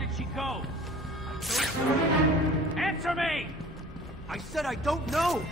did she go? I don't... Answer me! I said I don't know!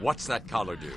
What's that collar do?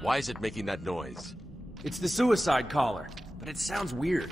Why is it making that noise? It's the suicide collar, but it sounds weird.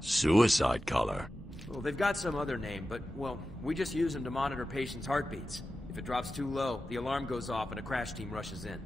Suicide collar? Well, they've got some other name, but, well, we just use them to monitor patients' heartbeats. If it drops too low, the alarm goes off and a crash team rushes in.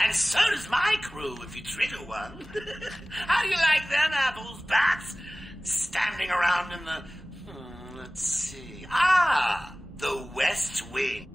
And so does my crew if you trigger one. How do you like them apples, bats? Standing around in the. Hmm, let's see. Ah! The West Wing.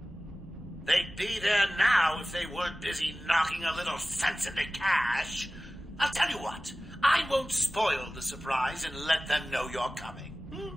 They'd be there now if they weren't busy knocking a little sense into cash. I'll tell you what, I won't spoil the surprise and let them know you're coming. Hmm?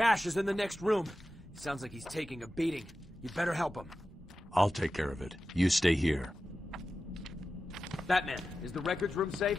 Cash is in the next room. Sounds like he's taking a beating. You'd better help him. I'll take care of it. You stay here. Batman, is the records room safe?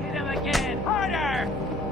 Hit him again! Harder!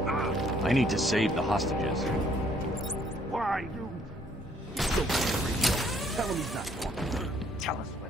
Ah. I need to save the hostages. Why, you... Go to the radio. Tell him he's not talking. Tell us where the bitch went.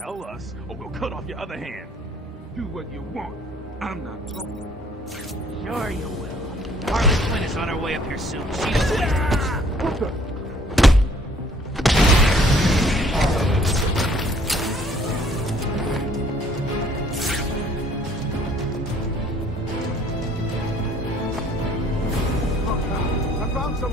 Tell us, or we'll cut off your other hand. Do what you want. I'm not talking. Sure you will. Harley Quinn is on her way up here soon. She's... What the?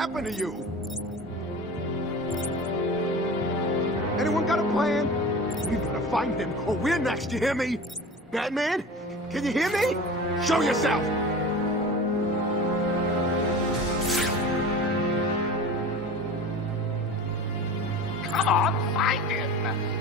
Happened to you? Anyone got a plan? We've got to find him, or we're next. You hear me? Batman, can you hear me? Show yourself. Come on, find him.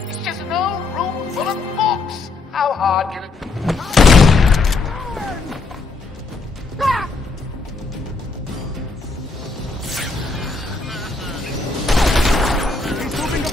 It's just an old room full of books. How hard can it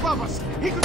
above us. He could.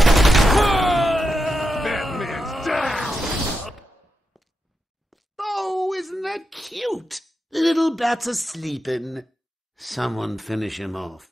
Batman's down. Oh, isn't that cute? Little bats are sleeping. Someone finish him off.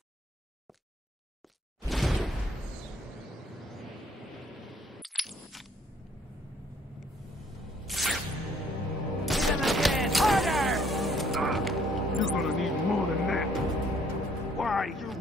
Hit him again! Harder! You're gonna need more than that. Why, you...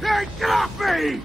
Hey, get off me!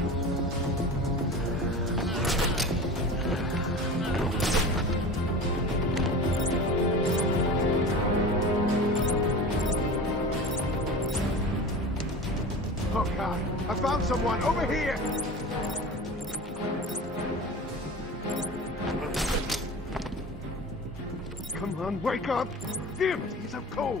Up!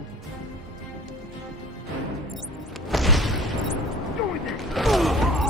Doing this!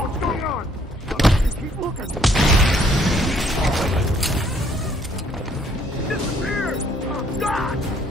What's going on? Disappeared! Oh, God!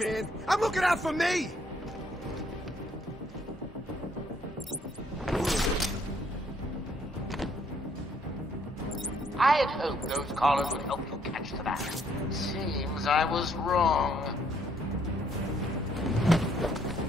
Man. I'm looking out for me. I had hoped those collars would help you catch the bat. Seems I was wrong.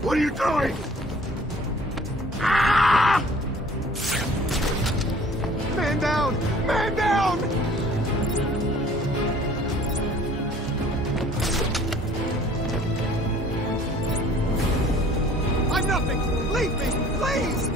What are you doing? Ah! Man down! Man down! Nothing! Leave me, please!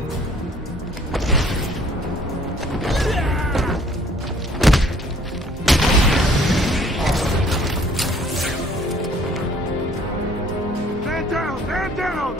Man down! Man down!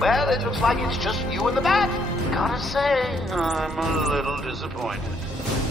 Well, it looks like it's just you and the bat. Gotta say, I'm a little disappointed.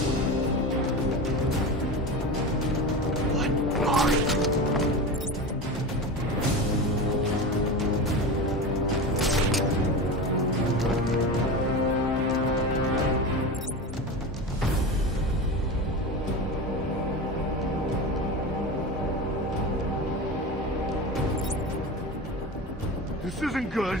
This isn't good.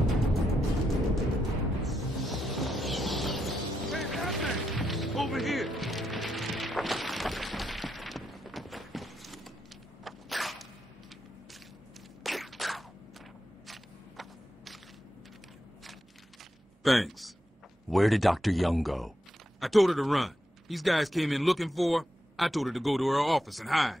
Did Dr. Young go? I told her to run. These guys came in looking for her. I told her to go to her office and hide.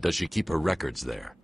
Does she keep her records there?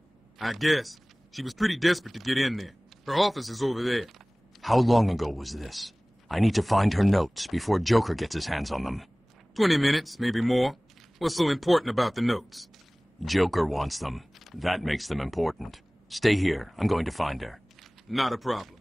I guess. She was pretty desperate to get in there. Her office is over there. How long ago was this? I need to find her notes before Joker gets his hands on them. Twenty minutes, maybe more. What's so important about the notes? Joker wants them. That makes them important. Stay here. I'm going to find her. Not a problem.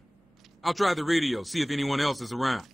I'll try the radio, see if anyone else is around.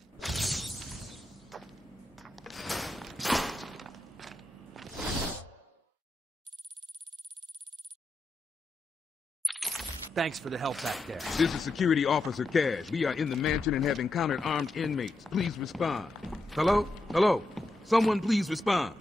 Thanks for the help back there. This is Security Officer Cash. We are in the mansion and have encountered armed inmates. Please respond. Hello? Hello? Someone please respond.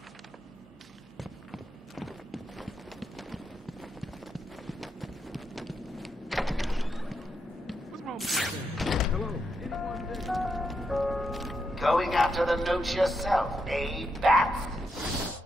What's wrong with this? Hello? Anyone there? Going after the notes yourself, eh, Bats?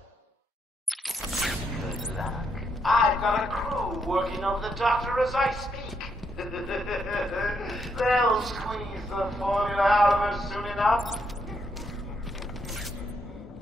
Good luck. I've got a crew working on the doctor as I speak. They'll squeeze the formula out of her soon enough.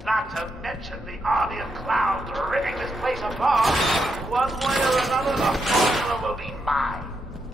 Not to mention the army of clowns ripping this place apart. One way or another, the formula will be mine.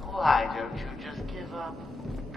Why don't you just give up?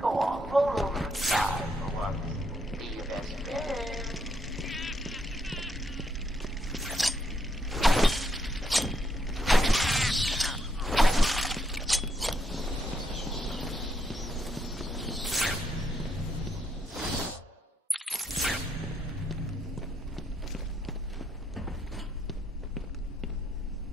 Go on, roll over and die for once. Be your best friend.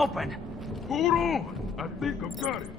Open. Hold on. I think I've got it.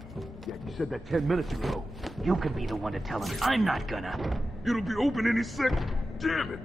Yeah, you said that ten minutes ago. You can be the one to tell him. I'm not gonna. It'll be open any second. Damn it.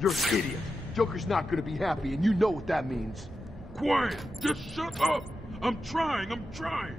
You're an idiot. Joker's not gonna be happy, and you know what that means. Quiet. Just shut up. I'm trying. I'm trying.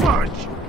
Punch!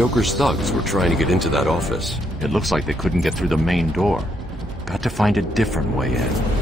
Joker's thugs were trying to get into that office. It looks like they couldn't get through the main door. Got to find a different way in.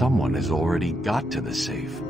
Someone has already got to the safe.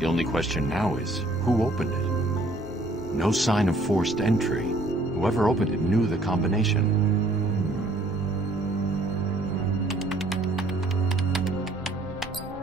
The only question now is, who opened it? No sign of forced entry. Whoever opened it knew the combination.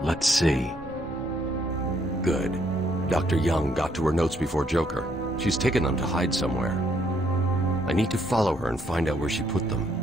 Let's see. Good. Dr. Young got to her notes before Joker. She's taken them to hide somewhere. I need to follow her and find out where she put them.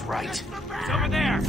Was right. It's over there.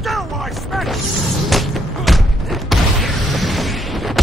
Sterilize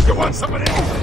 You want some of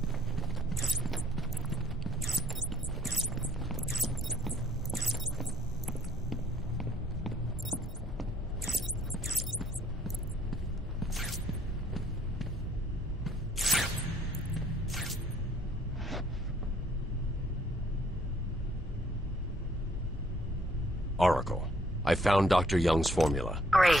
Oracle. I found Dr. Young's formula. Great.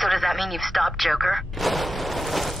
So does that mean you've stopped Joker?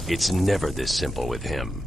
It's never this simple with him.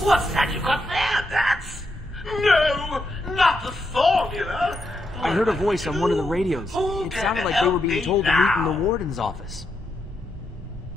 What's that you got there, Bats? No, not the formula. I heard a voice on one of the radios. Who It sounded like they were being me told to meet in the warden's office.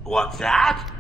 What's that?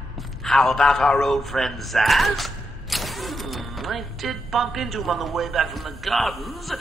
How about our old friend Zsasz? Hmm, I did bump into him on the way back from the gardens,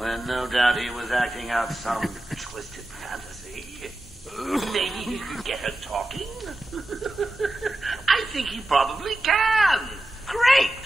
when no doubt he was acting out some twisted fantasy. Maybe he could get her talking? I think he probably can. Great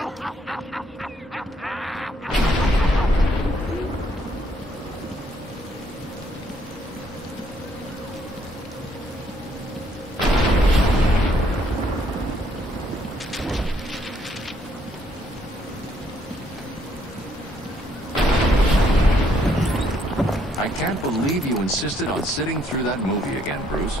believe you insisted on sitting through that movie again, Bruce.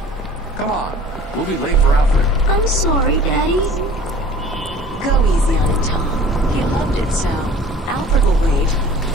Come on, we'll be late for Alfred. I'm sorry, Daddy. Go easy on it, Tom. He loved it so. Alfred will wait.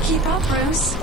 Keep up, Bruce.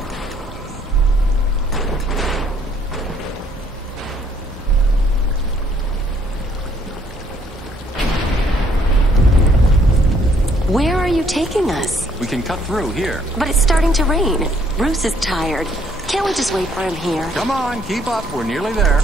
Where are you taking us? We can cut through here. But it's starting to rain. Bruce is tired. Can't we just wait for him here? Come on, keep up. We're nearly there.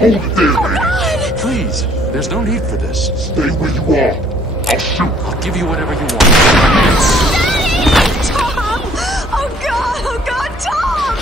Hold it there, man. Please, there's no need for this. Stay where you are. I'll shoot. I'll give you whatever you want. Tom! Oh God! Oh God, Tom!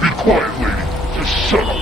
Be quiet, lady. Just shut up.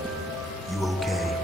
You okay?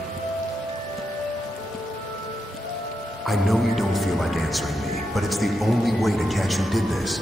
I know you don't feel like answering me, but it's the only way to catch who did this.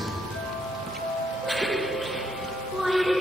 Why do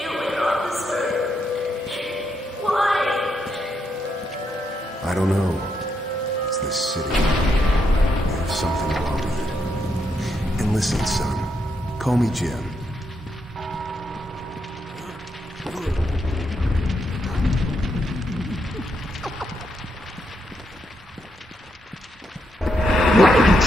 it, officer? Why? I don't know. It's this city. There's something wrong with it. And listen, son. Call me Jim.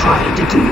Trying to do?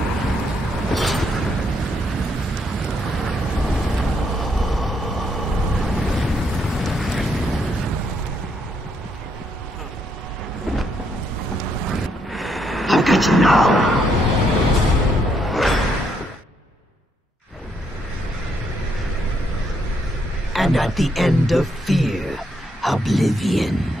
And at the end of fear, oblivion.